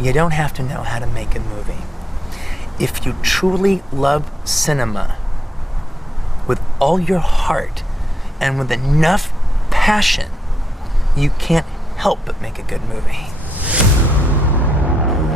you don't have to know how to make a movie. If you truly love cinema with all your heart and with enough passion, you can't help but make a good movie.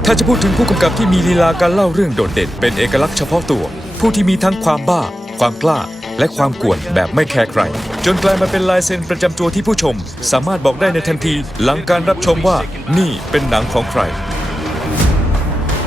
ถ้าจะพูดถึงผู้กำกับที่มีลีลาการเล่าเรื่องโดดเด่น เป็นเอกลักษณ์เฉพาะตัว ผู้ที่มีทั้งความบ้า ความกล้า และความกวนแบบไม่แคร์ใคร จนกลายมาเป็นลายเซ็นประจำตัวที่ผู้ชม สามารถบอกได้ในทันที หลังการรับชมว่านี่เป็นหนังของใคร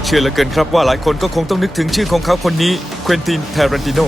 เชื่อเหลือเกินครับว่าหลายคนก็คงต้องนึกถึงชื่อของเขาคนนี้เควินตินเทรันติโน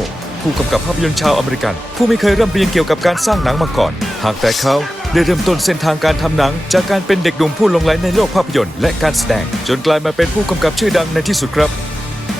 ผู้กำกับภาพยนตร์ชาวอเมริกัน ผู้ไม่เคยเริ่มเรียนเกี่ยวกับการสร้างหนังมาก่อน หากแต่เขาได้เริ่มต้นเส้นทางการทำหนัง จากการเป็นเด็กหนุ่มผู้ลงไหลในโลกภาพยนตร์และการแสดง จนกลายมาเป็นผู้กำกับชื่อดังในที่สุดครับ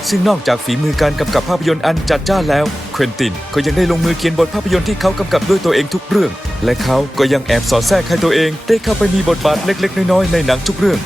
ซึ่งนอกจากฝีมือการกำกับภาพยนตร์อันจัดจ้านแล้วเควินตินก็ยังได้ลงมือเขียนบทภาพยนตร์ที่เขากำกับด้วยตัวเองทุกเรื่อง และเขาก็ยังแอบสอดแทรกให้ตัวเอง ได้เข้าไปมีบทบาทเล็ก ๆ น้อยๆในหนังทุกเรื่อง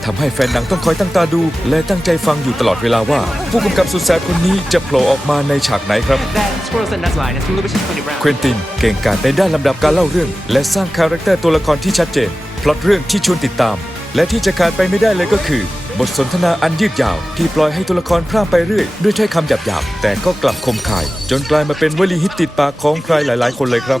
ทำให้แฟนหนังต้องคอยตั้งตาดู และตั้งใจฟังอยู่ตลอดเวลาว่า ผู้กำกับสุดแสบคนนี้จะโผล่ออกมาในฉากไหนครับ That squirrel's that nuts line. It's delicious Tony Brown. เควินตินเก่งกาจในด้านลำดับการเล่าเรื่อง และสร้างคาแรคเตอร์ตัวละครที่ชัดเจนพล็อตเรื่องที่ชวนติดตาม และที่จะขาดไปไม่ได้เลยก็คือ บทสนทนาอันยืดยาว ที่ปล่อยให้ตัวละครพร่ำไปเรื่อย ด้วยถ้อยคำหยาบๆแต่ก็กลับคมคาย จนกลายมาเป็นวลีฮิตติดปากของใครหลาย ๆ คนเลยครับ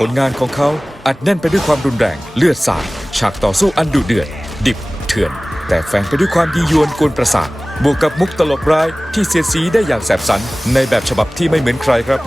ผลงานของเขาอัดแน่นไปด้วยความรุนแรงเลือดสาดฉากต่อสู้อันดุเดือด ดิบเถื่อน แต่แฝงไปด้วยความยียวนกวนประสาทบวกกับมุกตลกร้ายที่เสียดสีได้อย่างแสบสันในแบบฉบับที่ไม่เหมือนใครครับ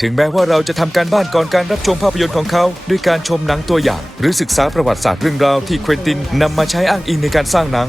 ถึงแม้ว่าเราจะทำการบ้านก่อนการรับชมภาพยนตร์ของเขา ด้วยการชมหนังตัวอย่าง หรือศึกษาประวัติศาสตร์เรื่องราวที่เควินตินนำมาใช้อ้างอิงในการสร้างหนัง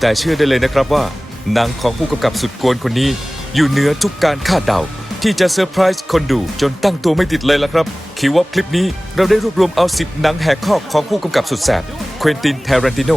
แต่เชื่อได้เลยนะครับว่าหนังของผู้กำกับสุดกวนคนนี้ อยู่เหนือทุกการคาดเดา ที่จะเซอร์ไพรส์คนดูจนตั้งตัวไม่ติดเลยล่ะครับ คิดว่าคลิปนี้เราได้รวบรวมเอา 10 หนังแหกข้อของผู้กำกับสุดแสบเควินตินเทรันติโน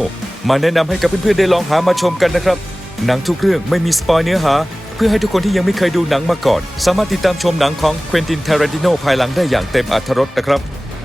มาแนะนำให้กับเพื่อนๆได้ลองหามาชมกันนะครับ หนังทุกเรื่องไม่มีสปอยเนื้อหา เพื่อให้ทุกคนที่ยังไม่เคยดูหนังมาก่อน สามารถติดตามชมหนังของเควินตินเทรันติโนภายหลังได้อย่างเต็มอรรถรสนะครับ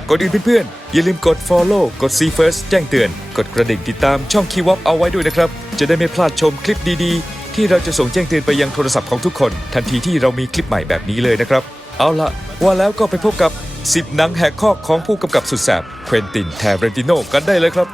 ก่อนอื่นเพื่อนๆอย่าลืมกด follow กด see first แจ้งเตือน กดกระดิ่งติดตามช่องคีวับเอาไว้ด้วยนะครับ จะได้ไม่พลาดชมคลิปดีๆ ที่เราจะส่งแจ้งเตือนไปยังโทรศัพท์ของทุกคน ทันทีที่เรามีคลิปใหม่แบบนี้เลยนะครับ เอาละว่าแล้วก็ไปพบกับ 10หนังแหกข้อของผู้กำกับสุดแสบเควินตินเทรันติโนกันได้เลยครับ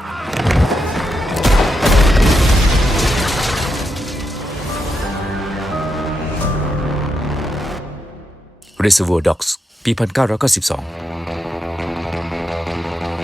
Reservoir Dogs ปี 1992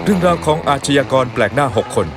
เรื่องราวของอาชญากรแปลกหน้า 6 คน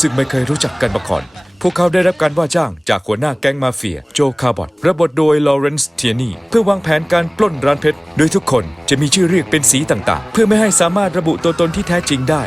ซึ่งไม่เคยรู้จักกันมาก่อน พวกเขาได้รับการว่าจ้างจากหัวหน้าแก๊งมาเฟีย โจคาร์บอตระบทโดยลอเรนซ์เทียนีเพื่อวางแผนการปล้นร้านเพชร โดยทุกคนจะมีชื่อเรียกเป็นสีต่างๆ เพื่อไม่ให้สามารถระบุตัวตนที่แท้จริงได้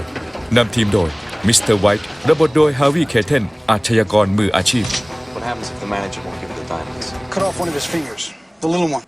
นำทีมโดยมิสเตอร์ไวท์ระบทโดยฮาวิเคเทนอาชญากรมืออาชีพ What happens if the manager won't give you the diamonds? Cut off one of his fingers, the little one.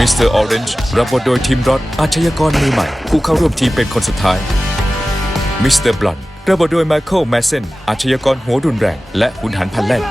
มิสเตอร์ออเรนจ์รับบทโดยทีมรอดอาชญากรมือใหม่ ผู้เข้าร่วมทีมเป็นคนสุดท้ายมิสเตอร์บลัด รับบทโดยไมเคิลแมสเซนอาชญากรหัวรุนแรง และหุนหันพลันแล่น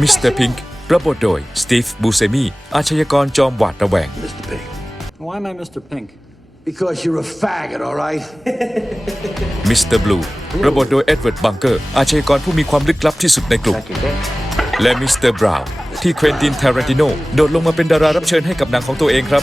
มิสเตอร์พิงค์รับบทโดยสตีฟบูเซมีอาชญากรจอมหวาดระแวง Mr. Pink. Why am I Mr. Pink? Because you're a faggot, all right? มิสเตอร์บลูรับบทโดยเอ็ดเวิร์ดบังเกอร์อาชญากรผู้มีความลึกลับที่สุดในกลุ่ม และมิสเตอร์บราวน์ที่เควินตินเทรันติโนโดดลงมาเป็นดารารับเชิญให้กับหนังของตัวเองครับ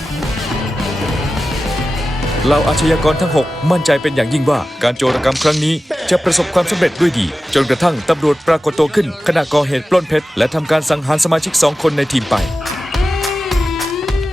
เหล่าอาชญากรทั้ง 6 มั่นใจเป็นอย่างยิ่งว่าการโจรกรรมครั้งนี้ จะประสบความสำเร็จด้วยดี จนกระทั่งตำรวจปรากฏตัวขึ้น ขณะก่อเหตุปล้นเพชร และทำการสังหารสมาชิก 2 คนในทีมไป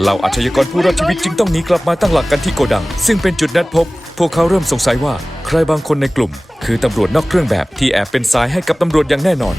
เหล่าอาชญากรผู้รอดชีวิตจึงต้องหนีกลับมาตั้งหลักกันที่โกดัง ซึ่งเป็นจุดนัดพบ พวกเขาเริ่มสงสัยว่า ใครบางคนในกลุ่ม คือตำรวจนอกเครื่องแบบที่แอบเป็นสายให้กับตำรวจอย่างแน่นอน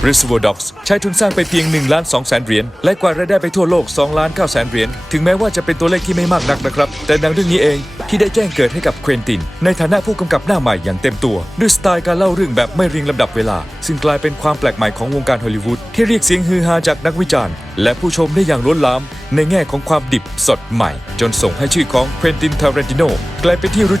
Reservoir Dogs ใช้ทุนสร้างไปเพียง1ล้าน2แสนเหรียญและกว่ารายได้ไปทั่วโลก2ล้าน9แสนเหรียญถึงแม้ว่าจะเป็นตัวเลขที่ไม่มากนักนะครับ แต่หนังเรื่องนี้เองที่ได้แจ้งเกิดให้กับเควินติน ในฐานะผู้กำกับหน้าใหม่อย่างเต็มตัว ด้วยสไตล์การเล่าเรื่องแบบไม่เรียงลำดับเวลา ซึ่งกลายเป็นความแปลกใหม่ของวงการฮอลลีวูดที่เรียกเสียงฮือฮาจากนักวิจารณ์ และผู้ชมได้อย่างล้นหลามในแง่ของความดิบสดใหม่ จนส่งให้ชื่อของเควินตินทารันติโนกลายเป็นที่รู้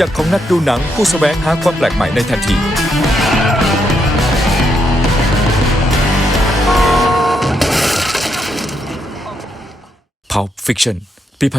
จักของนักดูหนังผู้แสวงหาความแปลกใหม่ในทันที Pulp Fiction ปี 1994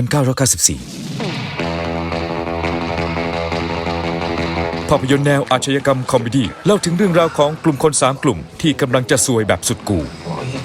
ภาพยนตร์แนวอาชญากรรมคอมเมดี้เล่าถึงเรื่องราวของกลุ่มคน3กลุ่มที่กำลังจะซวยแบบสุดกู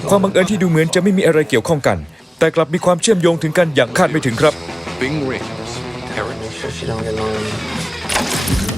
ความบังเอิญที่ดูเหมือนจะไม่มีอะไรเกี่ยวข้องกัน แต่กลับมีความเชื่อมโยงถึงกันอย่างคาดไม่ถึงครับ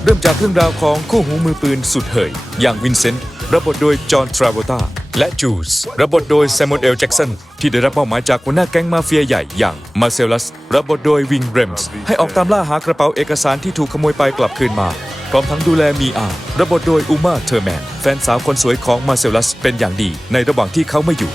เริ่มจากเรื่องราวของคู่หูมือปืนสุดเหยอย่างวินเซนต์รับบทโดยจอห์นทราโวตา และจูสรับบทโดยแซม u เอลแจ็กสันที่ได้รับมอบหมายจากหัวหน้าแก๊งมาเฟียใหญ่อย่างมาเซลัสรับบทโดยวิงเรมส์ให้ออกตามล่าหากระเป๋าเอกสารที่ถูกขโมยไปกลับคืนมา พร้อมทั้งดูแลมีอารับบทโดยอูมาเทอร์แมนแฟนสาวคนสวยของมาเซลัสเป็นอย่างดี ในระหว่างที่เขาไม่อยู่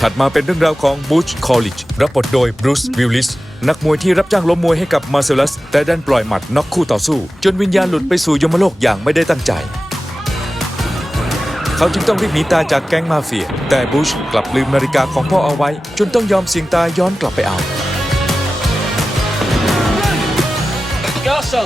ถัดมาเป็นเรื่องราวของบูชคอลลิจรับบทโดยบรูซวิลลิสนักมวยที่รับจ้างล้มมวยให้กับมาเซลัส แต่ดันปล่อยหมัดน็อกคู่ต่อสู้ จนวิญญาณหลุดไปสู่ยมโลกอย่างไม่ได้ตั้งใจ เขาจึงต้องรีบหนีตายจากแก๊งมาเฟีย แต่บูชกลับลืมนาฬิกาของพ่อเอาไว้ จนต้องยอมเสี่ยงตายย้อนกลับไปเอา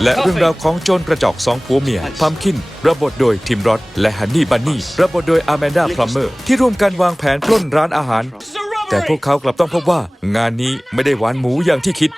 และเรื่องราวของโจรกระจอกสองผัวเมียพัมคินรับทโดยทิมรอดและฮันนี่บันนี่รับบทโดยอาแมนดาพลัมเมอร์ที่ร่วมกันวางแผนปล้นร้านอาหาร แต่พวกเขากลับต้องพบว่างานนี้ไม่ได้หวานหมูอย่างที่คิด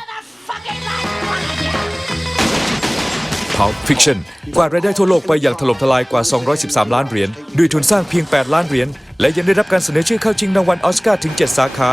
Pulp Fiction กวาดรายได้ทั่วโลกไปอย่างถล่มทลายกว่า 213 ล้านเหรียญ ด้วยทุนสร้างเพียง 8 ล้านเหรียญ และยังได้รับการเสนอชื่อเข้าชิงรางวัลออสการ์ถึง 7 สาขา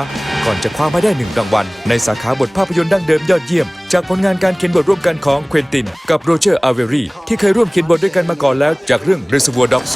ก่อนจะคว้ามาได้ 1 รางวัล ในสาขาบทภาพยนตร์ดั้งเดิมยอดเยี่ยม จากผลงานการเขียนบทร่วมกันของเควินติน กับโรเจอร์ อาเวรีที่เคยร่วมเขียนบทด้วยกันมาก่อนแล้ว จากเรื่อง Reservoir Dogs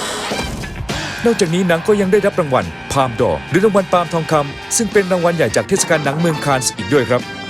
นอกจากนี้หนังก็ยังได้รับรางวัลพามดอหรือรางวัลปาล์มทองคำซึ่งเป็นรางวัลใหญ่จากเทศกาลหนังเมืองคานส์อีกด้วยครับ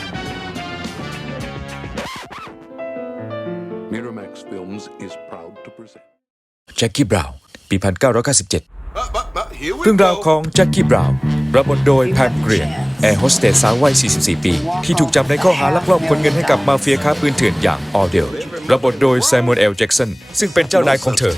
จ็คกี้บราวน์ปี 1997 But, but, but here we เรื่องราว go. ของแจ็คกี้บราวน์รับบทโดยแพทเกรียนแอร์โฮสเตสสาววัย 44 ปี ที่ถูกจับในข้อหาลักลอบขนเงินให้กับมาเฟียค้าปืนเถื่อนอย่างออเดลรับบทโดยแซม u เอลแจ็กสันซึ่งเป็นเจ้านายของเธอ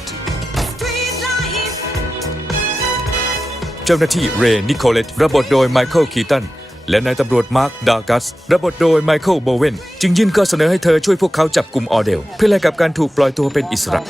เจ้าหน้าที่เรย์นิโคเลตรับบทโดยไมเคิลคีตันและนายตำรวจมาร์คดากัสรับบทโดยไมเคิลโบเวนจึงยื่นข้อเสนอให้เธอช่วยพวกเขาจับกลุ่มออเดล เพื่อแลกกับการถูกปล่อยตัวเป็นอิสระ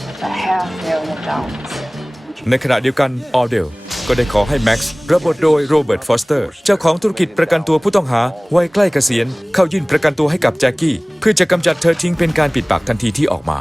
ในขณะเดียวกันออเดลก็ได้ขอให้แม็กซ์รับบทโดยโรเบิร์ตฟอสเตอร์ เจ้าของธุรกิจประกันตัวผู้ต้องหาวัยใกล้เกษียณ เข้ายื่นประกันตัวให้กับแจ็คกี้ เพื่อจะกำจัดเธอทิ้งเป็นการปิดปากทันทีที่ออกมา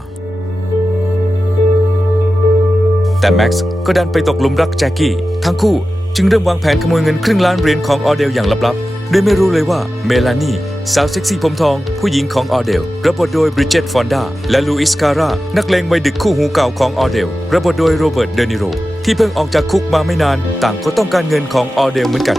แต่แม็กซ์ก็ดันไปตกหลุมรักแจ็คกี้ ทั้งคู่จึงเริ่มวางแผนขโมยเงินครึ่งล้านเหรียญของออเดลอย่างลับๆ โดยไม่รู้เลยว่าเมลานีสาวเซ็กซี่ผมทอง ผู้หญิงของออเดลรับบทโดยบริดเจตฟอนดาและลูอิสคารานักเลงวัยดึกคู่หูเก่าของออเดลรับบทโดยโรเบิร์ตเดนิโรที่เพิ่งออกจากคุกมาไม่นาน ต่างก็ต้องการเงินของออเดลเหมือนกัน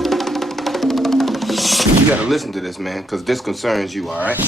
You gotta listen to this, man, cause this concerns you, all right?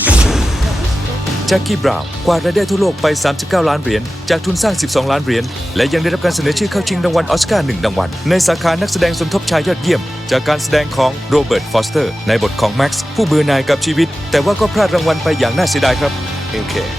แจ็คกี้บราวน์กวาดรายได้ทั่วโลกไป 39 ล้านเหรียญ จากทุนสร้าง 12 ล้านเหรียญ และยังได้รับการเสนอชื่อเข้าชิงรางวัลออสการ์หนึ่งรางวัล ในสาขานักแสดงสมทบชายยอดเยี่ยม จากการแสดงของโรเบิร์ต ฟอสเตอร์ ในบทของแม็กซ์ผู้เบื่อหน่ายกับชีวิต แต่ว่าก็พลาดรางวัลไปอย่างน่าเสียดายครับ In cash.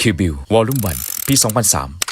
คิวบิลวอลลุ่มวันปี 2003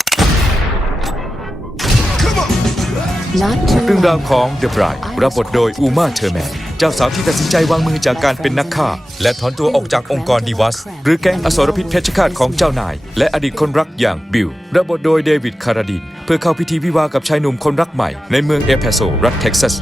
เรื่องราวของเดอะบรายรับบทโดยอูมาเทอร์แมนเจ้าสาวที่ตัดสินใจวางมือจากการเป็นนักฆ่า และถอนตัวออกจากองค์กรดีวัส หรือแก๊งอสรพิษเพชฌฆาตของเจ้านาย และอดีตคนรักอย่างบิลรับบทโดยเดวิดคาราดิน เพื่อเข้าพิธีวิวาห์กับชายหนุ่มคนรักใหม่ในเมืองเอลเพาโซรัฐเท็กซัส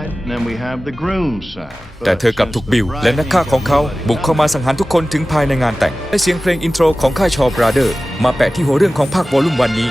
side, and then we have the groom's side. แต่เธอกลับถูกบิลและนักฆ่าของเขาบุกเข้ามาสังหารทุกคนถึงภายในงานแต่งและเสียงเพลงอินโทรของค่ายชอบราเดอร์ มาแปะที่หัวเรื่องของภาควอลลุ่มวันนี้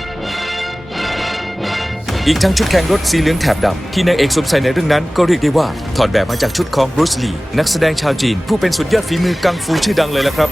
อีกทั้งชุดแข่งรถสีเหลืองแถบดำที่นางเอกสวมใส่ในเรื่องนั้นก็เรียกได้ว่า ถอดแบบมาจากชุดของบรูซลีนักแสดงชาวจีน ผู้เป็นสุดยอดฝีมือกังฟูชื่อดังเลยละครับ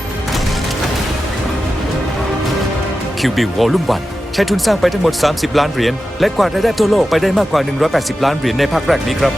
คิวบิลวอลลุ่มวันใช้ทุนสร้างไปทั้งหมด 30 ล้านเหรียญและกวาดรายได้ทั่วโลกไปได้มากกว่า 180 ล้านเหรียญในภาคแรกนี้ครับ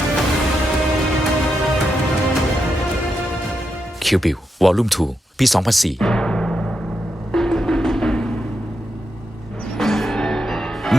คิวบิลวอลลุ่ม2ปี 2004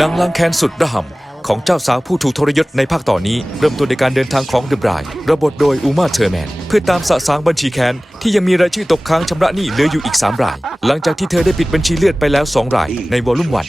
นังล้างแค้นสุดระห่ำของเจ้าสาวผู้ถูกทรยศในภาคต่อนนี้ เริ่มต้นในการเดินทางของเดอะบรายระบทโดยอูมาเทอร์แมน เพื่อตามสะสางบัญชีแค้น ที่ยังมีรายชื่อตกค้างชำระหนี้เหลืออยู่อีก 3 ราย หลังจากที่เธอได้ปิดบัญชีเลือดไปแล้ว 2 รายในวอลลุ่มวัน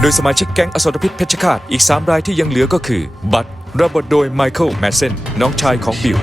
โดยสมาชิกแก๊งอสรพิษเพชฌฆาตอีก 3 รายที่ยังเหลือก็คือ บัตรับบทโดยไมเคิลแมสเซนน้องชายของบิล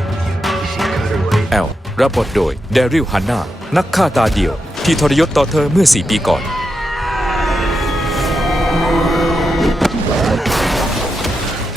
แอลรับบทโดยเดริลฮันนานักฆ่าตาเดียว ที่ทรยศต่อเธอเมื่อ 4 ปีก่อน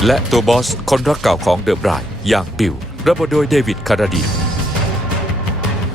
และตัวบอสคนรักเก่าของเดอะบรายอย่างบิลรับบทโดยเดวิดคาราดีน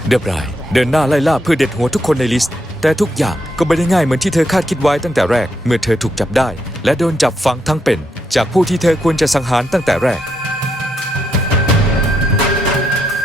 เดอะบรายเดินหน้าไล่ล่าเพื่อเด็ดหัวทุกคนในลิสต์ แต่ทุกอย่างก็ไม่ได้ง่ายเหมือนที่เธอคาดคิดไว้ตั้งแต่แรก เมื่อเธอถูกจับได้ และโดนจับฝังทั้งเป็น จากผู้ที่เธอควรจะสังหารตั้งแต่แรก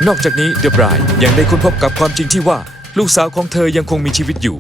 นอกจากนี้เดอะบรายยังได้ค้นพบกับความจริงที่ว่า ลูกสาวของเธอยังคงมีชีวิตอยู่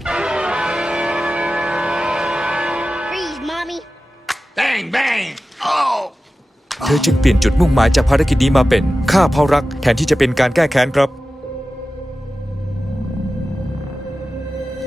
เธอจึงเปลี่ยนจุดมุ่งหมายจากภารกิจนี้มาเป็นฆ่าเพราะรักแทนที่จะเป็นการแก้แค้นครับ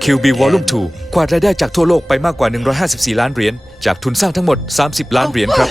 QB Volume 2 กวาดรายได้จากทั่วโลกไปมากกว่า 154 ล้านเหรียญจากทุนสร้างทั้งหมด 30 ล้านเหรียญครับ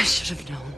I should have known.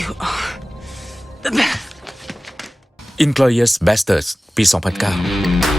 You are the best. Inglorious Bastards ปี 2009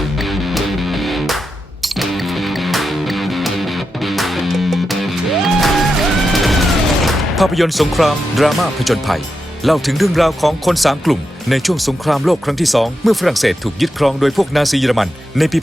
ภาพยนตร์สงคราม ดราม่าผจญภัย เล่าถึงเรื่องราวของคน3กลุ่ม ในช่วงสงครามโลกครั้งที่ 2 เมื่อฝรั่งเศสถูกยึดครองโดยพวกนาซีเยอรมันในปี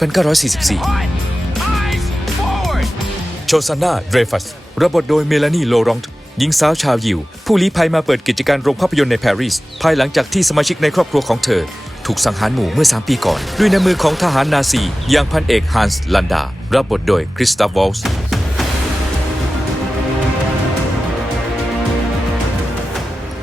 1944 โชซาน่า เดรฟัสรับบทโดยเมลานี โลรองต์หญิงสาวชาวยิว ผู้ลี้ภัยมาเปิดกิจการโรงภาพยนตร์ในปารีส ภายหลังจากที่สมาชิกในครอบครัวของเธอ ถูกสังหารหมู่เมื่อ 3 ปีก่อน ด้วยน้ำมือของทหารนาซีอย่างพันเอกฮันส์ ลันดา รับบทโดยคริสตาฟวอลส์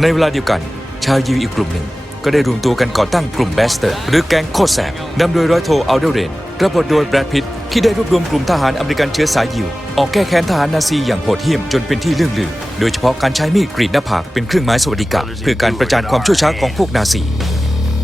ในเวลาเดียวกัน ชาวยิวอีกกลุ่มหนึ่ง ก็ได้รวมตัวกันก่อตั้งกลุ่มแบสเตอร์ หรือแก๊งโคตรแสบนำโดยร้อยโทอัลเดเรนรับบทโดยแบรดพิตต์ที่ได้รวบรวมกลุ่มทหารอเมริกันเชื้อสายยิว ออกแก้แค้นทหารนาซีอย่างโหดเหี้ยมจนเป็นที่เรื่องลือ โดยเฉพาะการใช้มีดกรีดหน้าผากเป็นเครื่องหมายสวัสดิการเพื่อการประจานความชั่วช้าของพวกนาซี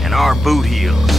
And our boot heels.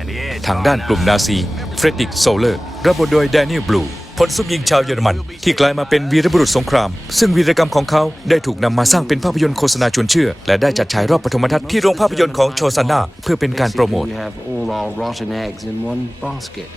And the edge. ทางด้านกลุ่มนาซีเฟรดริกโซเลอร์รับบทโดยแดเนียลบลู พลซุ่มยิงชาวเยอรมัน ที่กลายมาเป็นวีรบุรุษสงคราม ซึ่งวีรกรรมของเขาได้ถูกนำมาสร้างเป็นภาพยนตร์โฆษณาชวนเชื่อ และได้จัดฉายรอบปฐมทัศน์ที่โรงภาพยนตร์ของโชซาน่าเพื่อเป็นการโปรโมท You have all our rotten eggs in one basket.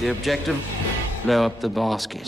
The objective? Blow up the basket.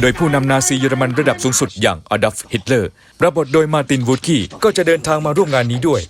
โดยผู้นำนาซีเยอรมันระดับสูงสุดอย่างอดัฟฮิตเลอร์รับบทโดยมาร์ตินวูดกี้ก็จะเดินทางมาร่วมงานนี้ด้วย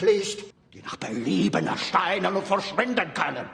Kleist, die nach Belieben erscheinen und verschwinden können.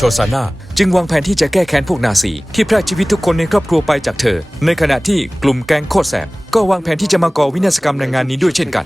โชซาน่าจึงวางแผนที่จะแก้แค้นพวกนาซีที่พรากชีวิตทุกคนในครอบครัวไปจากเธอ ในขณะที่กลุ่มแก๊งโคตรแสบก็วางแผนที่จะมาก่อวินาศกรรมในงานนี้ด้วยเช่นกัน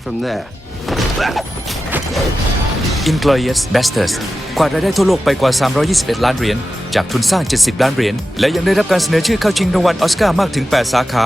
Inglorious Bastards กวาดรายได้ทั่วโลกไปกว่า 321 ล้านเหรียญ จากทุนสร้าง 70 ล้านเหรียญ และยังได้รับการเสนอชื่อเข้าชิงรางวัลออสการ์มากถึง 8 สาขา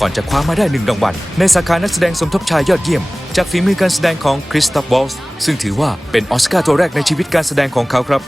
ก่อนจะคว้ามาได้ 1 รางวัล ในสาขานักแสดงสมทบชายยอดเยี่ยม จากฝีมือการแสดงของคริสตัฟวอลส์ซึ่งถือว่าเป็นออสการ์ตัวแรกในชีวิตการแสดงของเขาครับ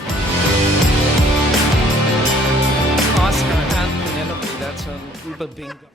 Papa Bingo.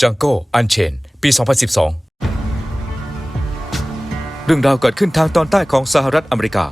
จังโก้อันเชนปี 2012 เรื่องราวเกิดขึ้นทางตอนใต้ของสหรัฐอเมริกา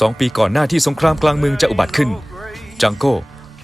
สองปีก่อนหน้าที่สงครามกลางเมืองจะอุบัติขึ้น จังโก้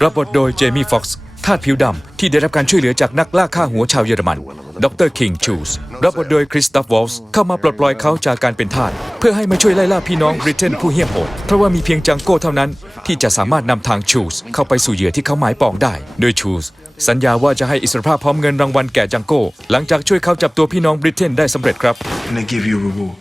รับบทโดยเจมี่ฟ็อกซ์ ทาสผิวดำที่ได้รับการช่วยเหลือจากนักล่าฆ่าหัวชาวเยอรมัน ดรคิงชูสรับบทโดยคริสตัฟวอลส์เข้ามาปลดปล่อยเขาจากการเป็นทาสเพื่อให้มาช่วยไล่ล่าพี่น้องบริเตนผู้เหี้ยมโหด เพราะว่ามีเพียงจังโก้เท่านั้น ที่จะสามารถนำทางชูสเข้าไปสู่เหยื่อที่เขาหมายปองได้ โดยชูสสัญญาว่าจะให้อิสรภาพพร้อมเงินรางวัลแก่จังโก้ หลังจากช่วยเขาจับตัวพี่น้องบริเตนได้สำเร็จครับ And they give you a reward.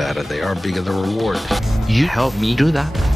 Better they are bigger the reward. You help me do that?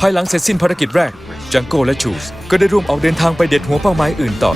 ภายหลังเสร็จสิ้นภารกิจแรกจังโก้และชูสก็ได้ร่วมออกเดินทางไปเด็ดหัวเป้าหมายอื่นต่อ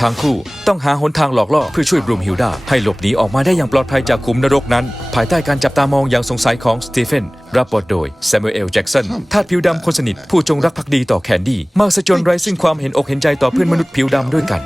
ทางคู่ต้องหาหนทางหลอกล่อเพื่อช่วยบรูมฮิลดาให้หลบหนีออกมาได้อย่างปลอดภัยจากขุมนรกนั้น ภายใต้การจับตามองอย่างสงสัยของสตีเฟนรับบทโดยแซมูเอลแจ็กสันทาสผิวดำคนสนิทผู้จงรักภักดีต่อแคนดี้มากซะจนไร้ซึ่งความเห็นอกเห็นใจต่อเพื่อนมนุษย์ผิวดำด้วยกัน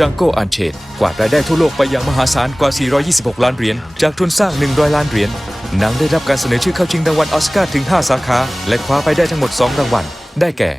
จังโก้อันเชนกวาดรายได้ทั่วโลกไปอย่างมหาศาลกว่า 426 ล้านเหรียญ จากทุนสร้าง 100 ล้านเหรียญหนังได้รับการเสนอชื่อเข้าชิงรางวัลออสการ์ถึง 5 สาขา และคว้าไปได้ทั้งหมด 2 รางวัล ได้แก่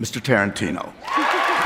Mr. Tarantino.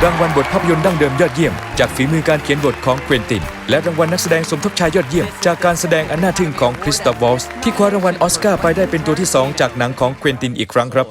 รางวัลบทภาพยนตร์ดั้งเดิมยอดเยี่ยม จากฝีมือการเขียนบทของเควินติน และรางวัลนักแสดงสมทบชายยอดเยี่ยม จากการแสดงอันน่าทึ่งของคริสตอฟวอลส์ที่คว้ารางวัลออสการ์ไปได้เป็นตัวที่ 2 จากหนังของเควินตินอีกครั้งครับ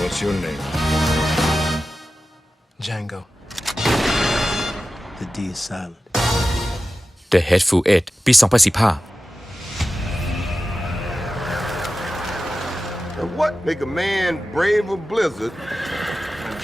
What's your name? Django. The D is silent. The Hateful Eight ปี 2015 What make a man brave a blizzard,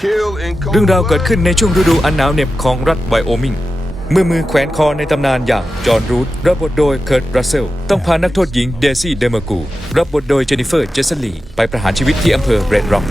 kill in cold เรื่องราวเกิด blood? ขึ้นในช่วงฤดูอันหนาวเหน็บของรัฐไวโอมิงเมื่อมือแขวนคอในตำนานอย่างจอห์นรูธรับบทโดยเคิร์ตรัสเซล ต้องพานักโทษหญิงเดซี่เดเมอร์กู รับบทโดยเจนนิเฟอร์เจสันลี ไปประหารชีวิตที่อำเภอเรดร็อก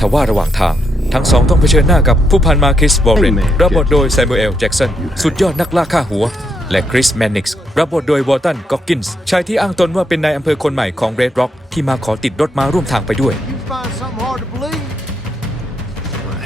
ทว่าระหว่างทางททั้งสองต้องเผชิญหน้ากับผู้พันมาคิสวอร์เรนรับบทโดยแซมูเอลแจ็กสันสุดยอดนักล่าฆ่าหัว และคริสแมนนิกส์รับบทโดยวอลตันก็อกกินส์ชายที่อ้างตนว่าเป็นนายอำเภอคนใหม่ของเรดร็อกที่มาขอติดรถมาร่วมทางไปด้วย Find something hard to believe?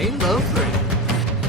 Ain't no thing.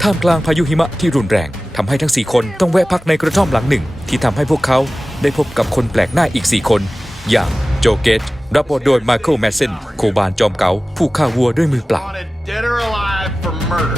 ท่ามกลางพายุหิมะที่รุนแรงทำให้ทั้ง 4 คนต้องแวะพักในกระท่อมหลังหนึ่ง ที่ทำให้พวกเขาได้พบกับคนแปลกหน้าอีก 4 คน อย่างโจเกต รับบทโดยมาเคิลแมสเซนโคบานจอมเก๋าผู้ฆ่าวัวด้วยมือเปล่า Wanted dead or alive for murder.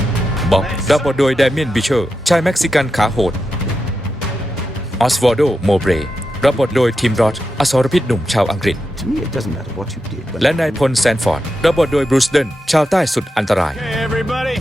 บ๊อบรับบทโดยเดเมียนบิเชอร์ชายเม็กซิกันขาโหดออสวอร์โดโมเบรรับบทโดยทิมรอดอสรพิษหนุ่มชาวอังกฤษ To me, it doesn't matter what you did, but และนายพลแซนฟอร์ดรับบทโดยบรูซเดนชาวใต้สุดอันตราย Hey, everybody,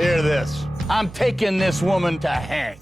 hear this. I'm taking this woman to hang.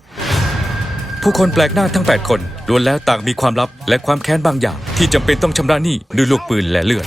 ผู้คนแปลกหน้าทั้ง 8 คนล้วนแล้วต่างมีความลับและความแค้นบางอย่าง ที่จำเป็นต้องชำระหนี้ด้วยลูกปืนและเลือด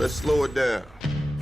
Let's slow it down.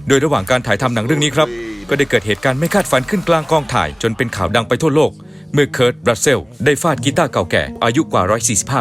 โดยระหว่างการถ่ายทำหนังเรื่องนี้ครับ ก็ได้เกิดเหตุการณ์ไม่คาดฝันขึ้นกลางกองถ่าย จนเป็นข่าวดังไปทั่วโลก เมื่อเคิร์ตบรัสเซล ได้ฟาดกีตาร์เก่าแก่อายุกว่า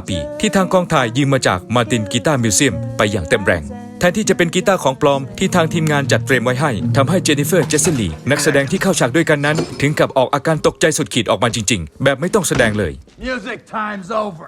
145 ปี ที่ทางกองถ่ายยืมมาจากมาตินกีตาร์มิวเซียมไปอย่างเต็มแรง แทนที่จะเป็นกีตาร์ของปลอมที่ทางทีมงานจัดเตรียมไว้ให้ทำให้เจนนิเฟอร์เจสเซลีนักแสดงที่เข้าฉากด้วยกันนั้น ถึงกับออกอาการตกใจสุดขีดออกมาจริง ๆ แบบไม่ต้องแสดงเลย Music time's over.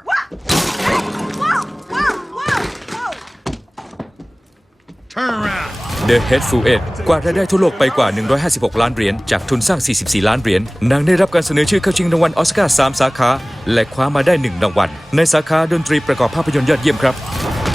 Turn around. The Hateful Eight กวาดรายได้ทั่วโลกไปกว่า 156 ล้านเหรียญ จากทุนสร้าง 44 ล้านเหรียญ นางได้รับการเสนอชื่อเข้าชิงรางวัลออสการ์3สาขา และคว้ามาได้ 1 รางวัล ในสาขาดนตรีประกอบภาพยนตร์ยอดเยี่ยมครับ No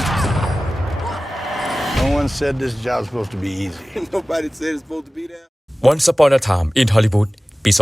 one said this job's supposed to be easy. Nobody said it's supposed to be that. Once Upon a Time in Hollywood ปี 2019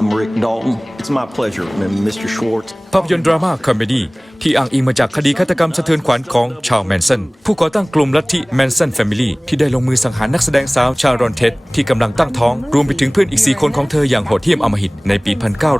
I'm Rick Dalton. It's my pleasure, Mr. Schwartz. ภาพยนตร์ดราม่าคอมเมดี้ที่อ้างอิงมาจากคดีฆาตกรรมสะเทือนขวัญของชาลแมนสันผู้ก่อตั้งกลุ่มลัทธิแมนสันแฟมิลี่ที่ได้ลงมือสังหารนักแสดงสาวชารอนเท็ดที่กำลังตั้งท้อง รวมไปถึงเพื่อนอีก 4 คนของเธออย่างโหดเหี้ยมอำมหิตในปี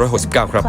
1969 ครับ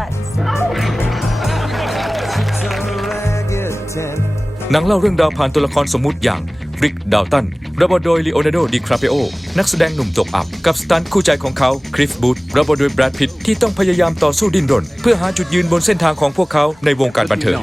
หนังเล่าเรื่องราวผ่านตัวละครสมมุติอย่างริกดาวตันรับบทโดยลีโอนาร์โดดิคราเปโอ นักแสดงหนุ่มตกอับ กับสตันคู่ใจของเขาคริสบูธรับบทโดยแบรดพิตที่ต้องพยายามต่อสู้ดิ้นรน เพื่อหาจุดยืนบนเส้นทางของพวกเขาในวงการบันเทิง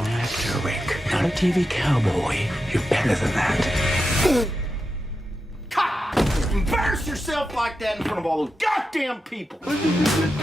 Embarrass yourself like that in front of all those goddamn people.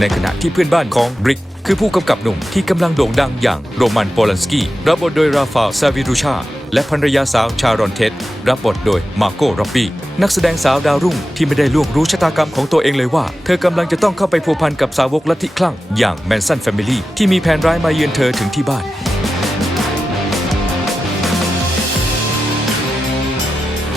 ในขณะที่เพื่อนบ้านของบริก คือผู้กำกับหนุ่มที่กำลังโด่งดังอย่างโรมันโปลันสกี้รับบทโดยราฟาซาวิรูชา และภรรยาสาวชารอนเท็ดรับบทโดยมาโกร็อบบี้นักแสดงสาวดาวรุ่งที่ไม่ได้ล่วงรู้ชะตากรรมของตัวเองเลยว่า เธอกำลังจะต้องเข้าไปพัวพันกับสาวกลัทธิคลั่งอย่างแมนสันแฟมิลี่ที่มีแผนร้ายมาเยือนเธอถึงที่บ้าน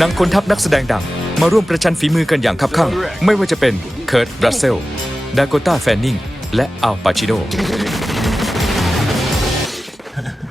นังคนทัพนักแสดงดัง มาร่วมประชันฝีมือกันอย่างคับคั่งไม่ว่าจะเป็นเคิร์ตรัสเซลดากต้าแฟนนิงและอัลปาชิโน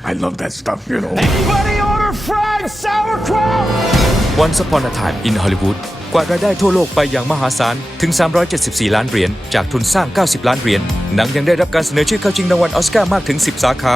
I love that stuff, you know. Anybody order fried sauerkraut? Once Upon a Time in Hollywood กวาดรายได้ทั่วโลกไปอย่างมหาศาล ถึง 374 ล้านเหรียญ จากทุนสร้าง 90 ล้านเหรียญ หนังยังได้รับการเสนอชื่อเข้าชิงรางวัลออสการ์มากถึง 10 สาขา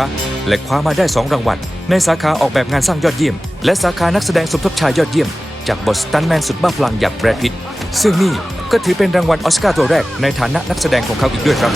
และคว้ามาได้ 2 รางวัล ในสาขาออกแบบงานสร้างยอดเยี่ยม และสาขานักแสดงสมทบชายยอดเยี่ยม จากบทสตันแมนสุดบ้าพลังอย่างแบรดพิตต์ซึ่งนี่ก็ถือเป็นรางวัลออสการ์ตัวแรกในฐานะนักแสดงของเขาอีกด้วยครับ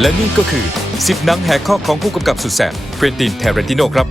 และนี่ก็คือ 10 หนังแหกข้อของผู้กำกับสุดแสบเควินตินเทเรนติโนครับ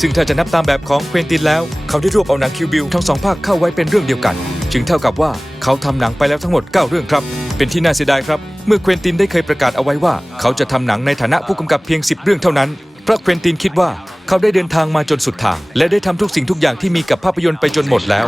ซึ่งถ้าจะนับตามแบบของเควินตินแล้ว เขาได้รวบเอาหนังคิวบิลทั้งสองภาคเข้าไว้เป็นเรื่องเดียวกัน จึงเท่ากับว่าเขาทำหนังไปแล้วทั้งหมด 9 เรื่องครับ เป็นที่น่าเสียดายครับ เมื่อเควินตินได้เคยประกาศเอาไว้ว่า เขาจะทำหนังในฐานะผู้กำกับเพียง 10 เรื่องเท่านั้น เพราะเควินตินคิดว่า เขาได้เดินทางมาจนสุดทาง และได้ทำทุกสิ่งทุกอย่างที่มีกับภาพยนตร์ไปจนหมดแล้ว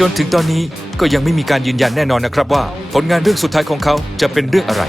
จนถึงตอนนี้ก็ยังไม่มีการยืนยันแน่นอนนะครับว่า ผลงานเรื่องสุดท้ายของเขาจะเป็นเรื่องอะไร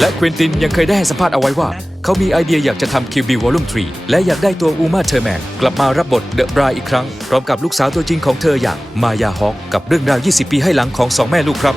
และเควินตินยังเคยได้ให้สัมภาษณ์เอาไว้ว่า เขามีไอเดียอยากจะทำคิวบิวอลลุ่ม3และอยากได้ตัวอูมาเทอร์แมนกลับมารับบทเดอะบรายอีกครั้ง พร้อมกับลูกสาวตัวจริงของเธออย่างมายาฮอกกับเรื่องราว 20 ปีให้หลังของสองแม่ลูกครับ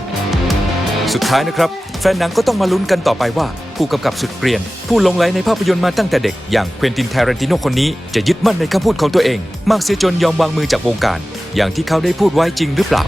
สุดท้ายนะครับ แฟนหนังก็ต้องมาลุ้นกันต่อไปว่า ผู้กำกับสุดเกรียน ผู้ลงไหลในภาพยนตร์มาตั้งแต่เด็ก อย่างเควินตินเทเรนติโนคนนี้จะยึดมั่นในคำพูดของตัวเอง มากเสียจนยอมวางมือจากวงการ อย่างที่เขาได้พูดไว้จริงหรือเปล่า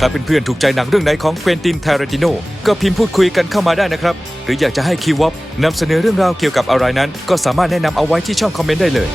ถ้าเป็นเพื่อนๆถูกใจหนังเรื่องไหนของเควินตินเทเรนติโนก็พิมพ์พูดคุยกันเข้ามาได้นะครับ หรืออยากจะให้คีวอปนำเสนอเรื่องราวเกี่ยวกับอะไรนั้น ก็สามารถแนะนำเอาไว้ที่ช่องคอมเมนต์ได้เลย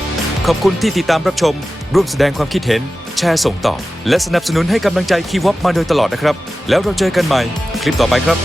ขอบคุณที่ติดตามรับชม ร่วมแสดงความคิดเห็น แชร์ส่งต่อ และสนับสนุนให้กำลังใจคีวอปมาโดยตลอดนะครับ แล้วเราเจอกันใหม่คลิปต่อไปครับ